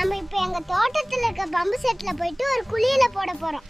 நம்ம இப்போ எங்க தோட்டத்துல இருக்க பம்பு செட்ல போயிட்டு ஒரு குளியல போட போறோம்.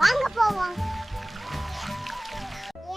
வாங்க போவோம்.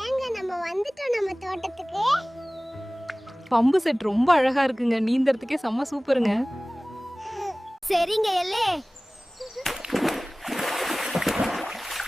ஏங்க நம்ம வந்துட்டோம் நம்ம தோட்டத்துக்கு. பம்பு செட் ரொம்ப அழகா இருக்குங்க. நீந்தறதுக்கே செம்ம சூப்பருங்க. சரிங்க எல்லே.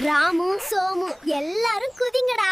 ராமு சோமு எல்லாரும் குதிங்கடா.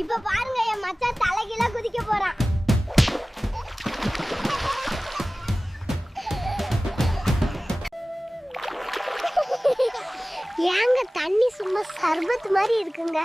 இப்ப பாருங்க என் மச்சான் தலைகீழா குதிக்க போறான். ஏங்க தண்ணி சும்மா சர்பத் மாதிரி இருக்குங்க.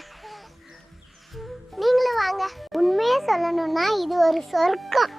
நீங்களும் வாங்க. உண்மையே சொல்லணும்னா இது ஒரு சொர்க்கம்.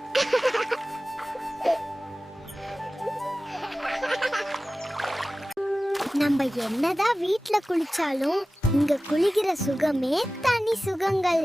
நம்ம என்னதான் வீட்ல குளிச்சாலும் இங்க குளிக்கிற சுகமே தனி சுகங்கள்.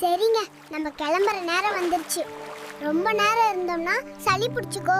சரிங்க நம்ம கிளம்புற நேரம் வந்துருச்சு. ரொம்ப நேரம் இருந்தோம்னா சளி பிடிச்சுக்கோ.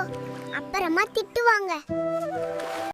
அப்புறமா திட்டுவாங்க.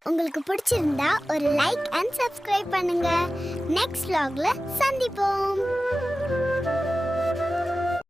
உங்களுக்கு பிடிச்சிருந்தா ஒரு லைக் அண்ட் சப்ஸ்கிரைப் பண்ணுங்க. நெக்ஸ்ட் vlogல சந்திப்போம்.